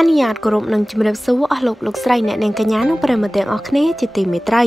អនុញ្ញាតគោរពនិងជំរាបសួរអស់លោកលោកស្រីអ្នកនាងកញ្ញានិងប្រិមត្តទាំងអស់គ្នាជាទីមេត្រី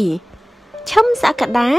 ឈឹមសក្តា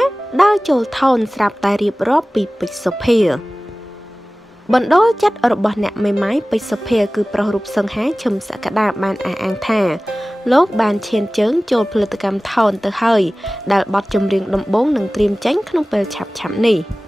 ដើរចូលថោនស្រាប់តែរៀបរាប់ពីពេជ្រសុភាបណ្ដុលចិត្តរបស់អ្នកមេម៉ាយពេជ្រសុភាគឺប្រុសរូបសង្ហាឈឹមសក្តាបានអះអាងថា លោកបានឈានជើងចូលផលិតកម្មថោនទៅហើយដែលបទចម្រៀងដំបូងនឹងត្រៀមចេញក្នុងពេលឆាប់ៗនេះ។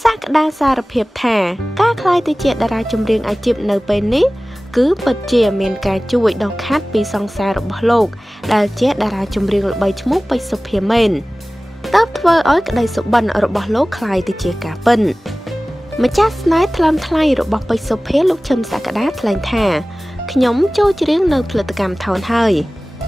សក្តាសារភាពថាការក្លាយទៅជាតារាចម្រៀងអាជីពនៅពេលនេះ គឺពិតជាមានការជួយដោះខាត់ពីសង្សាររបស់លោក ដែលជាតារាចម្រៀងល្បីឈ្មោះពេជ្រសុភាមែនតើបធ្វើឲ្យក្តីសុបិនរបស់លោកคล้ายទៅជាការពិនម្ចាស់ស្នេហ៍ថ្លើមថ្លៃរបស់ពេជ្រសុភាលោកឈឹមសក្តាថ្លែងថាខ្ញុំចូលច្រៀងនៅផលិតកម្មថោនហើយ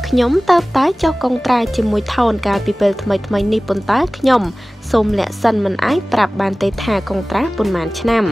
ខ្ញុំទៅតែចុះកងត្រាជាមួយថោនកាលពីពេលថ្មីថ្មីនេះប៉ុន្តែខ្ញុំសូមលាក់សិនមិនអាចប្រាប់បានទេថាកងត្រាប៉ុន្មានឆ្នាំ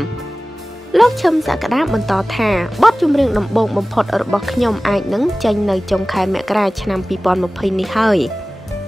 លោកឈឹមសក្តាបន្តថាបទចម្រៀងដំបូងបំផុតរបស់ខ្ញុំអាចនឹងចេញនៅចុងខែមករាឆ្នាំ2020នេះហើយ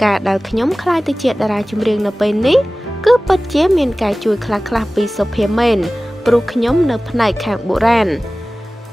ការដែលខ្ញុំក្លាយទៅជាតារាចម្រៀងនៅពេលនេះគឺពិតជាមានការជួយខ្លះៗពីសុភាមែនព្រោះខ្ញុំនៅផ្នែកខាងបុរាណ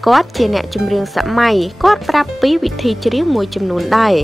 គាត់ជាអ្នកចម្រៀងសម័យគាត់ប្រាប់ពីវិធីច្រៀងមួយចំនួនដែរ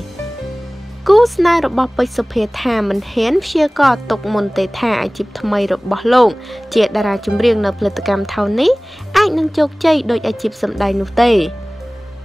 គូស្នេហ៍របស់ពេជ្រសុភាថាមិនហ៊ានព្យាករទុកមុនទេថាអាជីពថ្មីរបស់លោក ជាតារាចម្រៀងនៅផលិតកម្មថោននេះអាចនឹងជោគជ័យដោយអាជីពសម្ដែងនោះទេ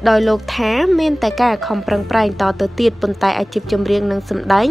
ដោយលោកថាមានតែការខំប្រឹងប្រែងតទៅទៀតប៉ុន្តែអាជីពចម្រៀងនិងសម្ដែង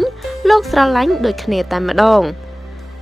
លោកស្រឡាញ់ដូចគ្នាតែម្ដង។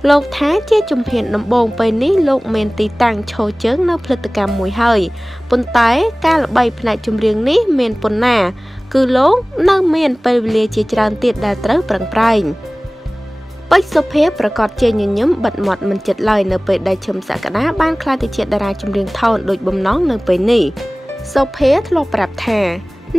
លោកថាជាជំហានដំបូងពេលនេះលោកមានទីតាំងឈរជើងនៅផលិតកម្មមួយហើយប៉ុន្តែការល្បីផ្នែកចម្រៀងនេះមានប៉ុណ្ណា គឺលោកនៅមានពេលវេលាជាច្រើនទៀតដែលត្រូវប្រឹងប្រែងពេជ្រសុភាប្រកាសជាញញឹមបិទមាត់មិនចិត្តឡើយនៅពេលដែលឈឹមសក្តាបានក្លាយទៅជាតារាចម្រៀងថោនដូចបំណងនៅពេលនេះសុភាធ្លាប់ប្រាប់ថា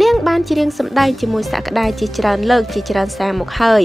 នាងបានច្រៀងសម្ដែងជាមួយសក្តាជាច្រើនលើកជាច្រើនសារមកហើយ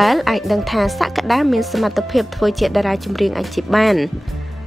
ដែលអាចដឹងថាសក្តាមានសមត្ថភាពធ្វើជាតារាចម្រៀងអាជីពបាន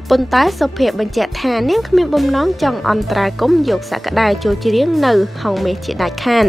ប៉ុន្តែសុភ័ក្របញ្ជាក់ថានាងគ្មានបំណងចង់អន្តរាគមយកសក្តាចូលច្រៀងនៅហងមេជាដាច់ខាន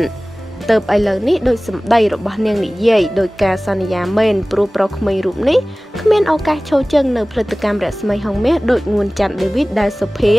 ទៅឥឡូវនេះដោយសម្ដីរបស់នាងនិយាយដោយការសន្យាមែនព្រោះប្រុសក្មេងរូបនេះគ្មានឱកាសចូលជើងនៅផលិតកម្មរស្មីហងមាសដោយងួនច័ន្ទដេវីតដែលសុភា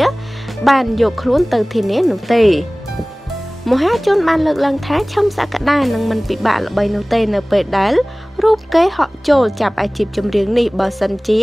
បានយកខ្លួនទៅធានានោះទេ មហាជនបានលើកឡើងថាឈឹមសក្តានឹងមិនពិបាកល្បីនោះទេនៅពេលដែលរូបគេហក់ចូលចាប់អាជីពចម្រៀងនេះបើសិនជា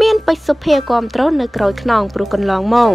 មានពេជ្រសុភាគ្រប់គ្រងនៅក្រោយខ្នងព្រោះកន្លងមក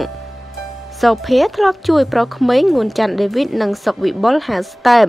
សូភាធ្លាប់ជួយប្រុសក្មេងងួនច័ន្ទដេវីតនិងសុកវិបុលហាស្តែម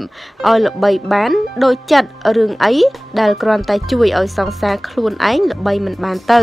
ឲ្យល្បីបានដោយចិត្តរឿងអីដែលគ្រាន់តែជួយឲ្យសង្សារខ្លួនឯងល្បីមិនបានទៅ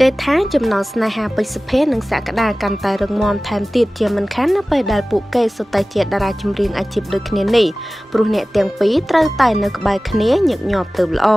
គេថាចំណងស្នេហាពេជ្រសុភេនិងសក្តាកាន់តែរឹងមាំថែមទៀតជាមិនខាននៅពេលដែលពួកគេសុទ្ធតែជាតារាចម្រៀងអាជីពដូចគ្នានេះព្រោះអ្នកទាំងពីរត្រូវតែនៅក្បែរគ្នាញឹកញាប់ទៅល្អ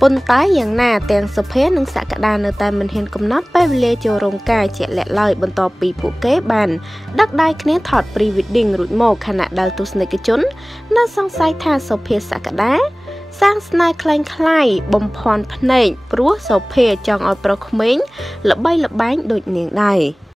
ប៉ុន្តែយ៉ាងណាទាំងសុភេនិងសក្តានៅតែមិនហ៊ានកំណត់ពេលវេលាចូលរោងការជាក់លាក់ឡើយបន្ទាប់ពីពួកគេបានដឹកដៃគ្នាថត pre-wedding រួចមកខណៈដែលទស្សនិកជន នៅសង្ស័យថាសុភេសក្តា សាងស្នេហ៍คล้ายคล้ายបំភ័ន្តភ្នែកព្រោះសូភាចង់ឲ្យប្រុសក្មេងល្បីល្បាញដូចនាងដែរ